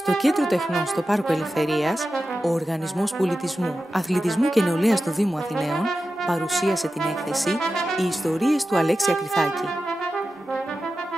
Στο Κέντρο Τεχνών στο Πάρκο Ελευθερίας, ο Οργανισμός Πολιτισμού, Αθλητισμού και Νεολαίας του Δήμου Αθηναίων παρουσίασε την έκθεση «Οι ιστορίες του Αλέξη Ακριθάκη».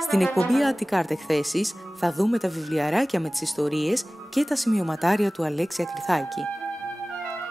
Στην εκπομπή Αττικάρτ εκθέσεις θα δούμε τα βιβλιαράκια με τις ιστορίες και τα σημειωματάρια του Αλέξη Ακριθάκη.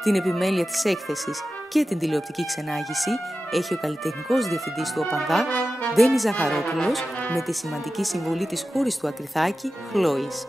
Την επιμέλεια της έκθεσης και την τηλεοπτική ξενάγηση έχει ο καλλιτεχνικός διευθυντής του ΟΠΑΝΔΑ, Ντένι Ζαχαρόπουλος, με τη σημαντική συμβολή της κόρης του Ακριθάκη, Χλώης.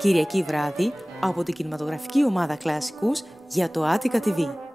Κυριακή βράδυ από την κινηματογραφική ομάδα Κλάσικους για το Attica TV.